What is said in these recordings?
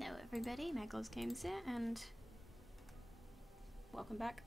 Hello everybody, Meg Loves Games here, and welcome back.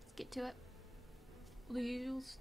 Let's get to it. The usuals.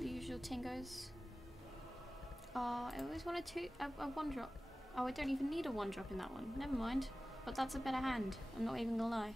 The usual tingos. Oh, I always wanted to a, a one drop. Oh, I don't even need a one drop in that one. Never mind. But that's a better hand. I'm not even gonna lie.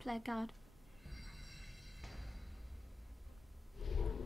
Play a card.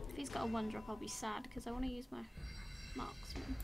If he's got a one drop, I'll be sad because I want to use my marksman.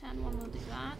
Turn one will do that.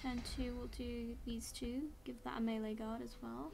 Turn two will do these two. Give that a melee guard as well.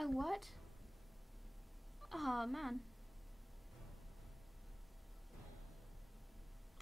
Oh, what? Oh, man.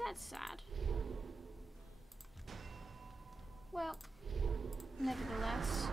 That's sad. Well, nevertheless.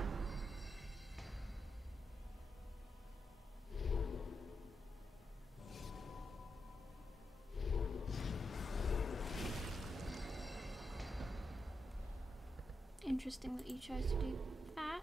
Interesting that you chose to do that.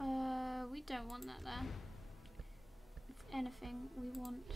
Uh, we don't want that there. If anything, we want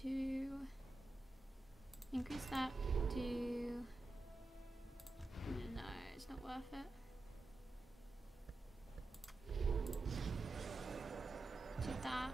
to increase that to no it's not worth it. Do that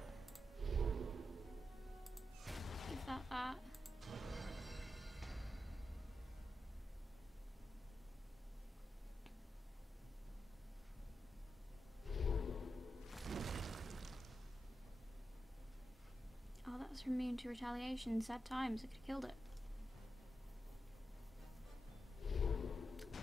was immune to retaliation. Sad times. I could have killed it.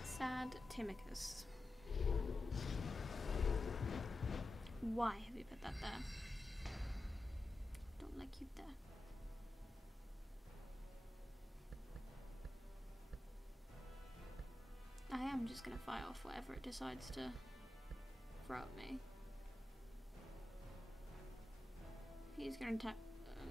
Sad Timicus. Why have you put that there? Don't like you there. I am just gonna fight off whatever it decides to throw at me. He's gonna attack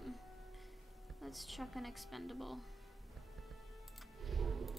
um, let's chuck an expendable.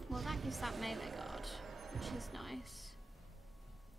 Well, that gives that melee guard, which is nice.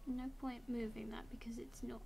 No point moving that because it's not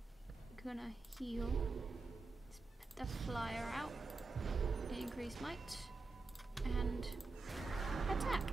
gonna heal. Let's put the flyer out. Increase might. And attack.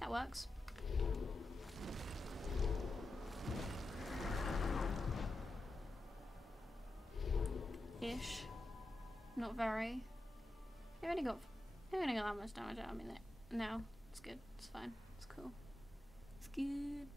That works. Ish. Not very. I've only got I've only got that much damage out of me now. It's good. It's fine. It's cool. It's good.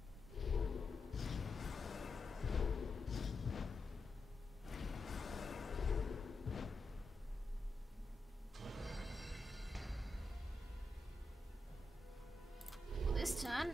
Well, this turn,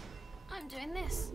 I'm doing this.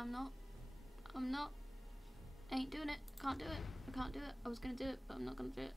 I'm not. I'm not. I ain't doing it. Can't do it. I can't do it. I was gonna do it, but I'm not gonna do it.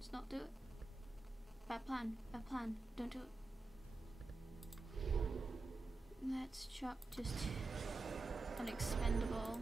Just not do it. Bad plan. Bad plan. Don't do it. Let's chuck just an expendable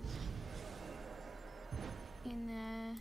in there.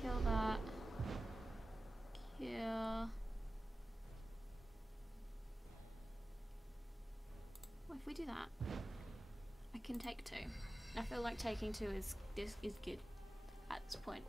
Kill that. Kill. What if we do that? I can take two. I feel like taking two is this is good at this point.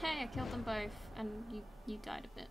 Hey, I killed them both and you, you died a bit.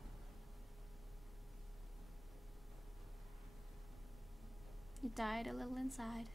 You died a little inside.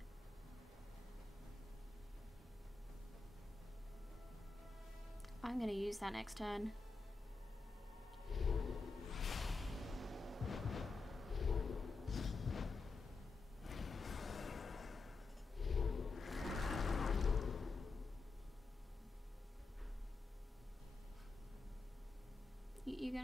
I'm gonna use that next turn.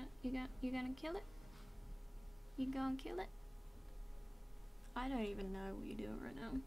gonna you gonna you gonna kill it? You gonna kill it? I don't even know what you're doing right now.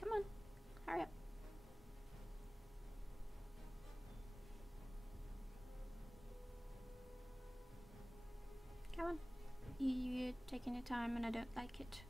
Come on, hurry up. Come on. You're taking your time and I don't like it.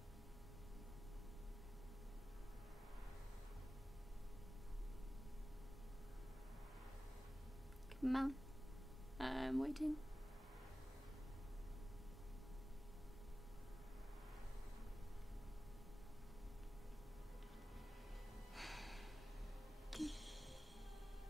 Come. I'm waiting.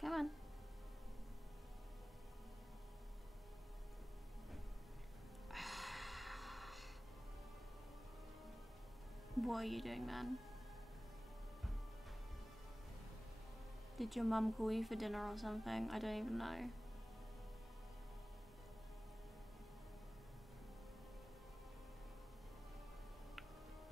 Come on. What are you doing, man? Did your mum call you for dinner or something? I don't even know.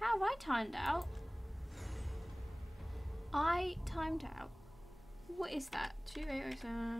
How have I timed out? I timed out. What is that? Two eight oh seven.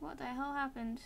What the hell happened?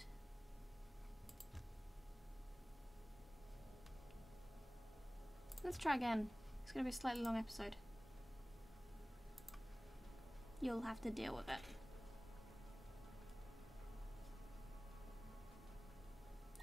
Let's try again. It's going to be a slightly long episode. You'll have to deal with it.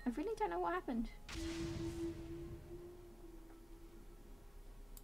I really don't know what happened.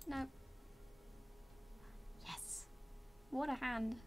No. Yes. What a hand.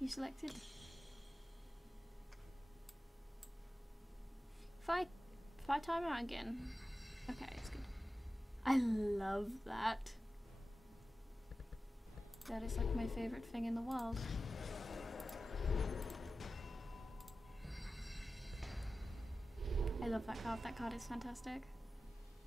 You selected? If if I time out again. Okay, it's good. I love that. That is like my favorite thing in the world. I love that card. That card is fantastic.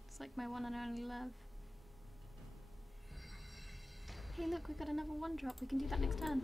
It's like my one and only love. Hey look, we've got another one drop. We can do that next turn.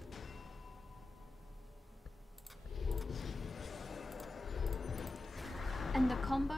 And the combo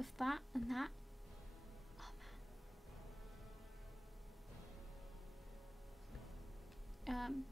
of that and that. Oh man. Um,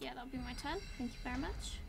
yeah, that'll be my turn. Thank you very much.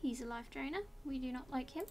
He's a life drainer. We do not like him.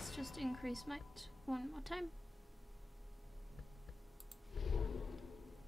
Let's just increase might one more time.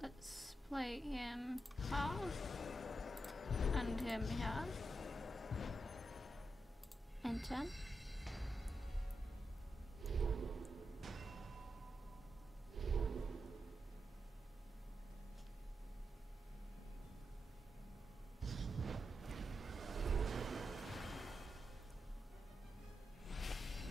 Let's play him half and him here. Enter.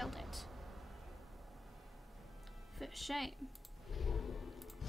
Killed it. For shame.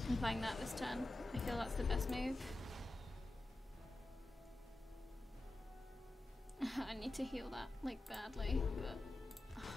I'm playing that this turn. I feel that's the best move. I need to heal that, like, badly, but...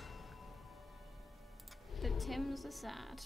The Tims are sad.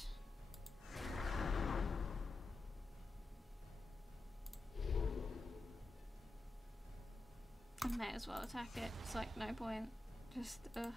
I may as well attack it. It's like no point. Just, ugh.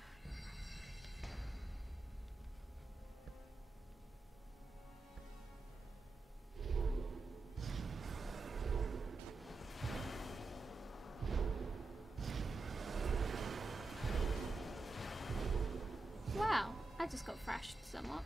Thrashed somewhat.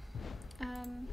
Um,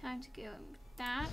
time to go in with that.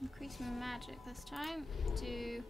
Increase my magic this time. Do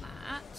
that.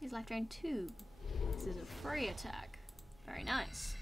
He's life drain two. This is a free attack. Very nice.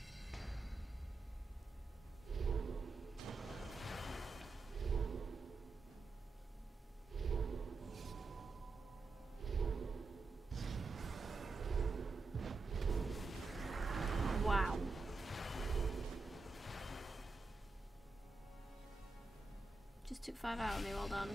Took five out of me, well done.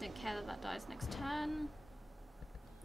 Don't care that that dies next turn.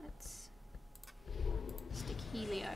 Let's stick Helio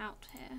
out here.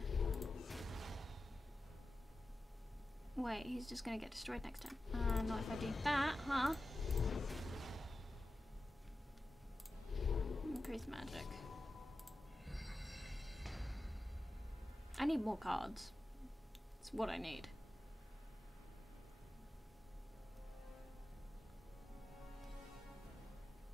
Wait, he's just gonna get destroyed next turn. Uh, not if I do that, huh? Increase magic. I need more cards. What I need.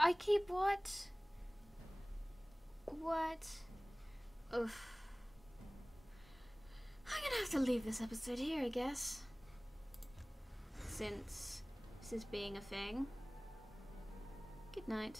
I keep what? What? Oof. I'm gonna have to leave this episode here, I guess. Since this is being a thing. Good night.